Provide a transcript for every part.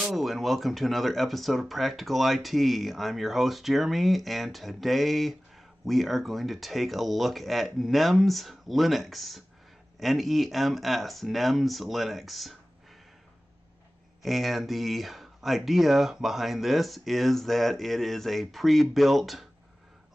Hello, and welcome to another episode of Practical IT. I'm your host, Jeremy, and today we are going to take a look at NEMS Linux. N E M S, NEMS Linux. And the idea behind this is that it is a pre built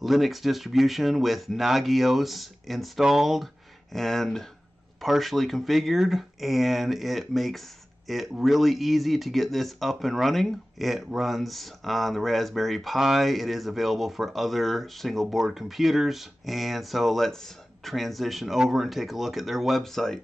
Linux distribution with Nagios installed and partially configured, and it makes it really easy to get this up and running. It runs on the Raspberry Pi. It is available for other single board computers. And so let's transition over and take a look at their website.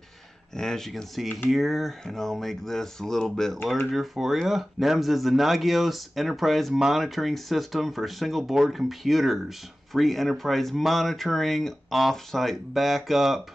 As you can see here, and I'll make this a little bit larger for you. NEMS is the Nagios Enterprise Monitoring System for single board computers. Free enterprise monitoring, offsite backup,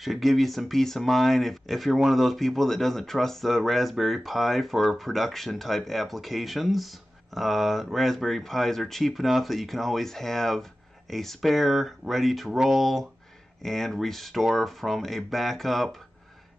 should give you some peace of mind. If, if you're one of those people that doesn't trust the Raspberry Pi for production type applications. Uh, Raspberry Pis are cheap enough that you can always have a spare ready to roll and restore from a backup.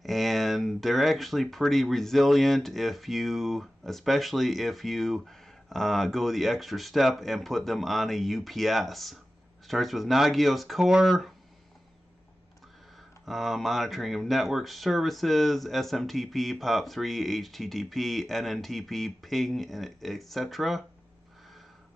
And they're actually pretty resilient if you especially if you uh, go the extra step and put them on a UPS starts with Nagios Core uh, monitoring of network services, SMTP, POP3, HTTP, NNTP, ping, etc.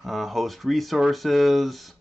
Uh, host resources,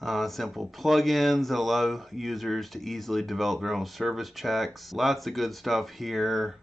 uh, simple plugins that allow users to easily develop their own service checks. Lots of good stuff here.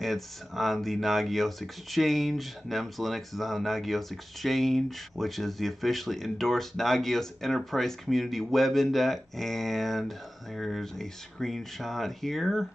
It's on the Nagios Exchange. NEMS Linux is on the Nagios Exchange, which is the officially endorsed Nagios Enterprise Community Web Index. And there's a screenshot here.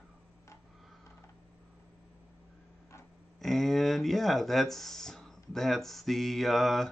And yeah, that's that's the uh,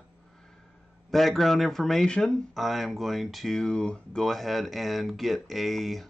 background information. I'm going to go ahead and get a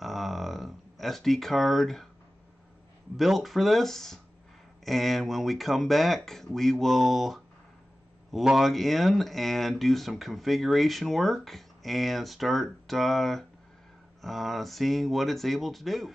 uh, SD card built for this. And when we come back, we will log in and do some configuration work and start uh, uh, seeing what it's able to do.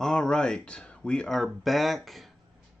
All right, we are back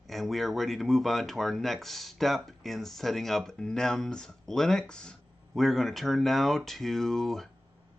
and we are ready to move on to our next step in setting up NEMS Linux. We're going to turn now to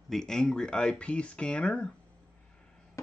the Angry IP scanner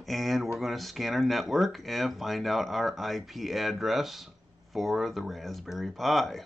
and we're going to scan our network and find out our IP address for the Raspberry Pi.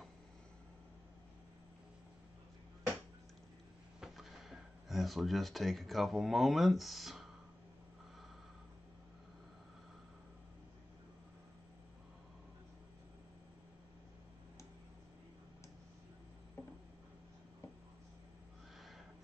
This will just take a couple moments.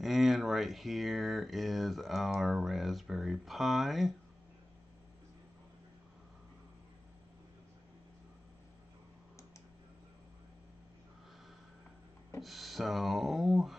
And right here is our Raspberry Pi. So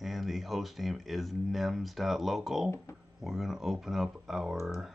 and the host name is nems.local. We're going to open up our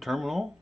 terminal.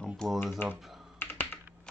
I'll blow this up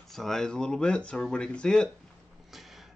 size a little bit so everybody can see it.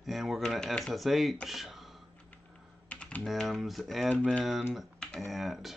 And we're going to SSH NEMS admin at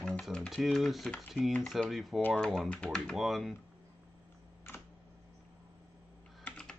172, 1674, 141.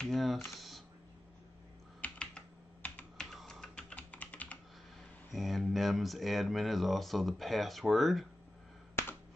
Yes. And NEMS admin is also the password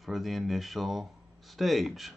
for the initial stage.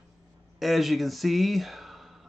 As you can see,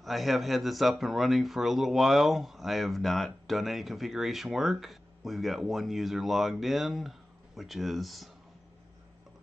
I have had this up and running for a little while. I have not done any configuration work. We've got one user logged in, which is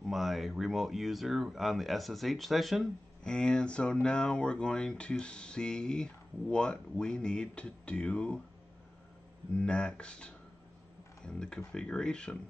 my remote user on the SSH session. And so now we're going to see what we need to do next in the configuration.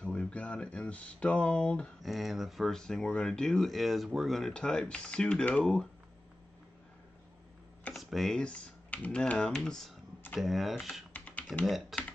So we've got it installed and the first thing we're going to do is we're going to type sudo space nems dash init.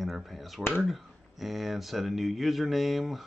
and our password and set a new username.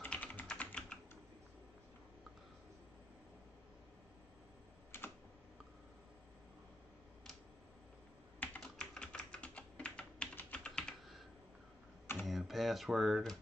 And password.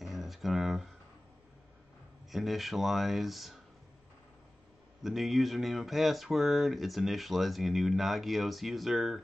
And it's going to initialize the new username and password. It's initializing a new Nagios user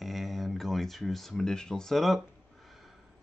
and going through some additional setup.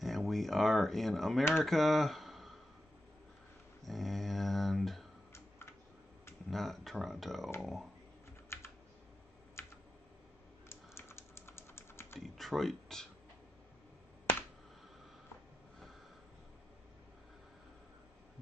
And we are in America and not Toronto. Detroit.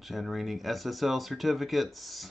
Generating SSL certificates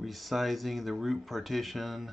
resizing the root partition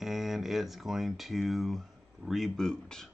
and it's going to reboot.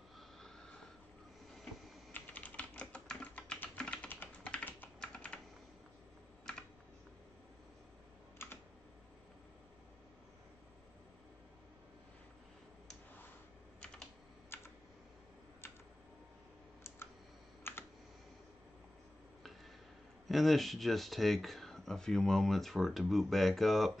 And this should just take a few moments for it to boot back up.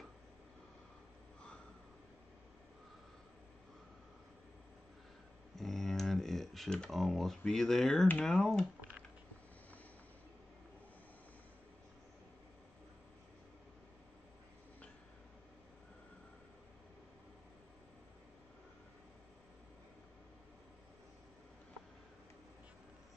And it should almost be there now.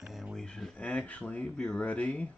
And we should actually be ready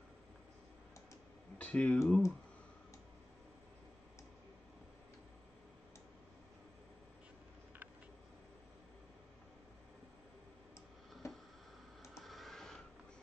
to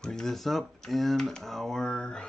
bring this up in our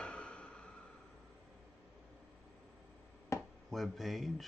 web page.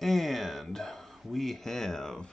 And we have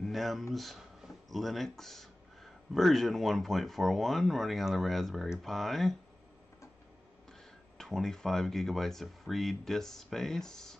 NEMS Linux version 1.41 running on the Raspberry Pi. 25 gigabytes of free disk space.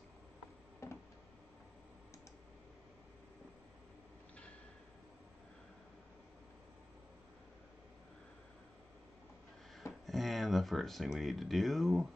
And the first thing we need to do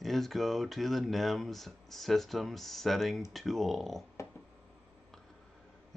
is go to the NEMS System Setting tool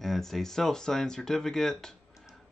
and it's a self-signed certificate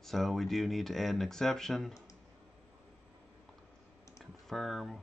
so we do need to add an exception. Confirm.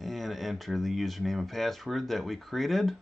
And enter the username and password that we created.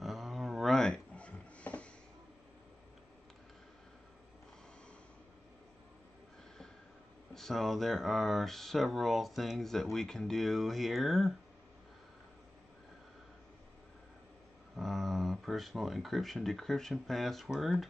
All right So there are several things that we can do here. Uh, personal encryption decryption password.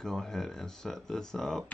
Go ahead and set this up.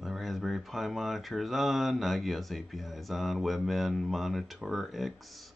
The Raspberry Pi monitor is on, Nagios API is on, Webmin Monitorix,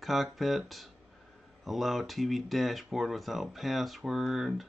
Cockpit, allow TV dashboard without password.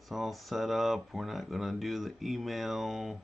It's all set up. We're not going to do the email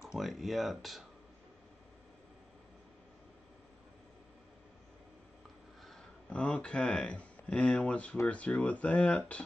quite yet. Okay, and once we're through with that,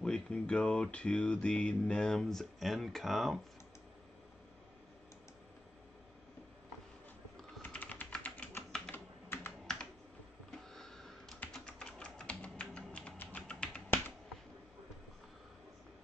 we can go to the NEMS NConf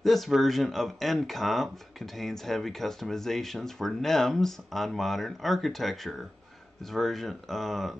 This version of NConf contains heavy customizations for NEMS on modern architecture. This version, uh,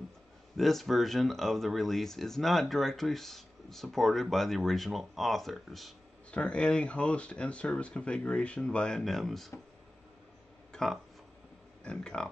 this version of the release is not directly supported by the original authors. Start adding host and service configuration via NEMS conf NConf.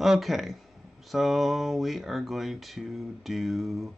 Okay, so we are going to do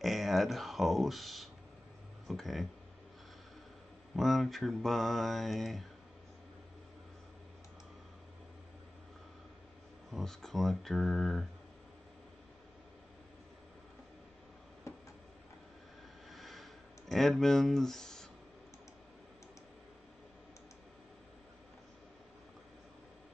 add hosts. Okay monitored by host collector. Admins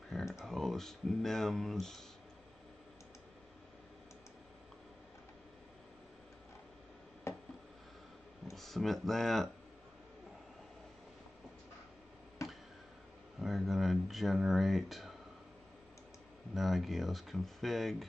parent host nems we'll submit that. We're going to generate Nagios config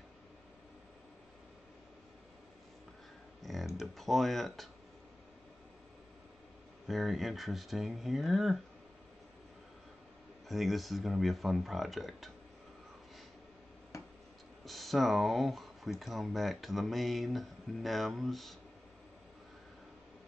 and deploy it. Very interesting here. I think this is going to be a fun project. So, if we come back to the main NEMS,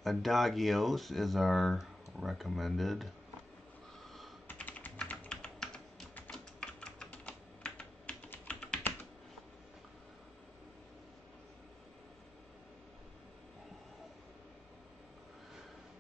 Adagios is our recommended.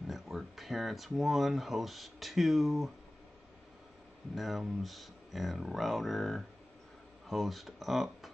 Network parents 1, host 2, NEMS and router, host up,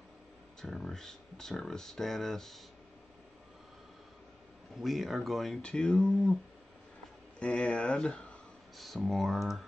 server service status. We are going to add some more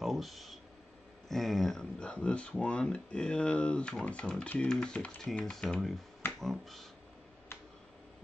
hosts. And this one is 172.16.70. Oops.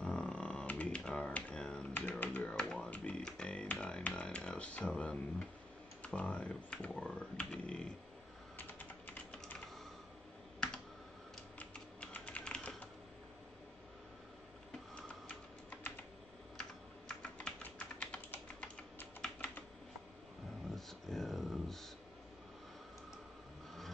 Uh, BRN001 BA99F7 54D. This is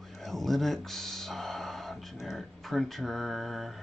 we Linux, generic printer,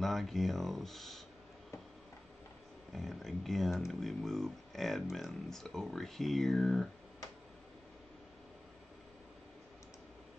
Nagios. And again, we move admins over here.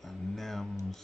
And NEMS.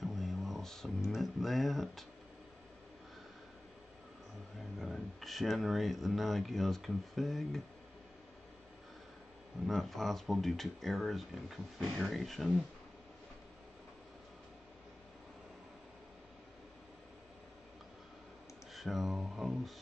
And we will submit that. We're going to generate the Nagios config. Not possible due to errors in configuration. Show hosts.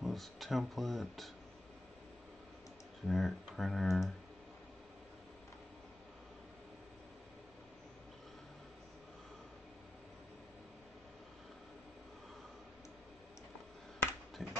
Host template. Generic printer.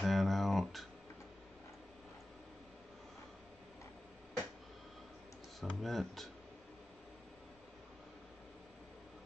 That out. Submit.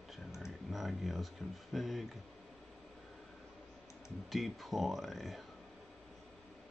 Generate Nagios config. Deploy.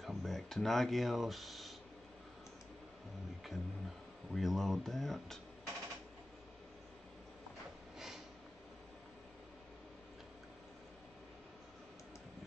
Come back to Nagios. We can reload that.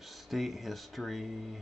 State history,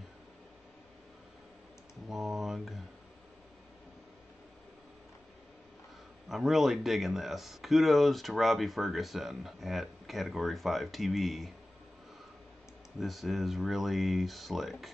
log. I'm really digging this. Kudos to Robbie Ferguson at Category 5 TV. This is really slick.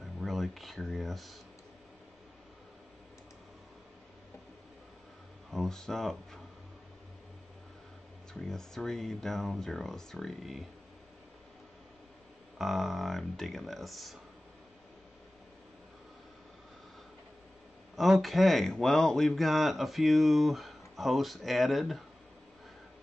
I'm really curious. Host up. 3 of 3, down 0 of 3. I'm digging this. Okay, well, we've got a few hosts added.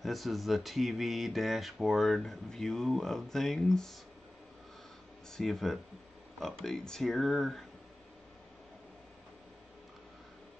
This is the TV dashboard view of things. see if it updates here.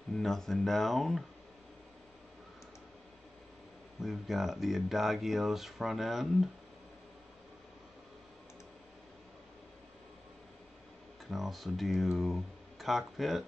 Nothing down. We've got the Adagios front end. Can also do cockpit.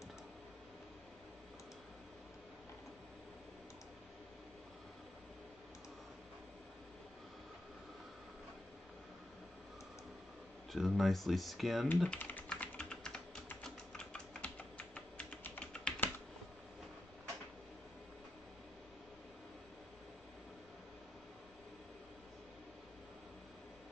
Which is nicely skinned.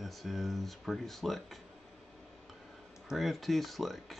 This is pretty slick. Pretty slick.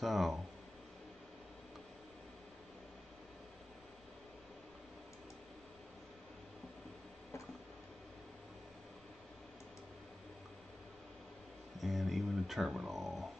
So, and even a terminal.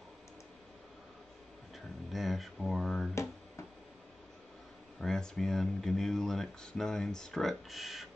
Turn dashboard. GNU Linux 9 stretch.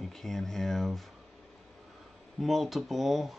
You can have multiple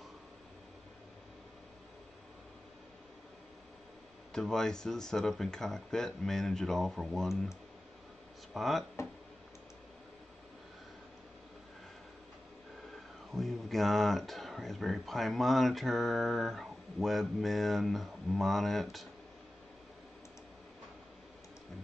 devices set up in cockpit and manage it all from one spot. We've got Raspberry Pi monitor, Webmin, Monet.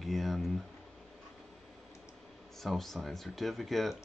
Again, self-signed certificate.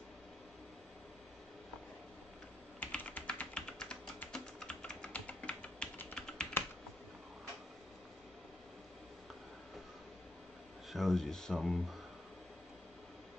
Shows you some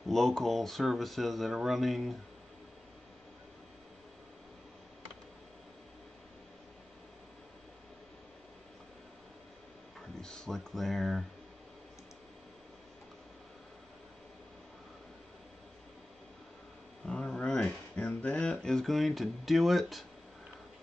local services that are running. Pretty slick there. Alright, and that going to do it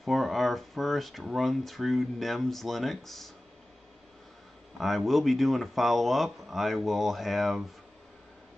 for our first run through NEMS Linux. I will be doing a follow-up. I will have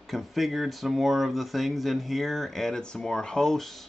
configured some more of the things in here, added some more hosts,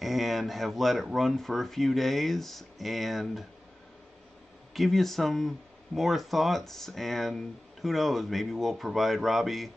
and have let it run for a few days and give you some more thoughts and who knows, maybe we'll provide Robbie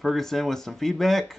Ferguson with some feedback.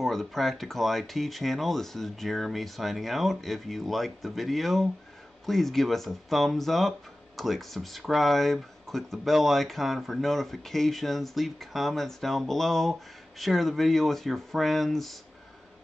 For the Practical IT channel. This is Jeremy signing out. If you liked the video, please give us a thumbs up, click subscribe, click the bell icon for notifications, leave comments down below, share the video with your friends,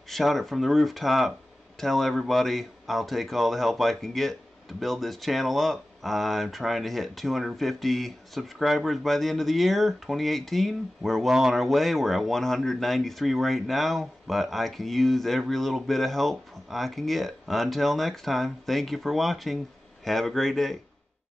shout it from the rooftop, tell everybody I'll take all the help I can get to build this channel up. I'm trying to hit 250 subscribers by the end of the year, 2018. We're well on our way. We're at 193 right now, but I can use every little bit of help I can get. Until next time, thank you for watching. Have a great day.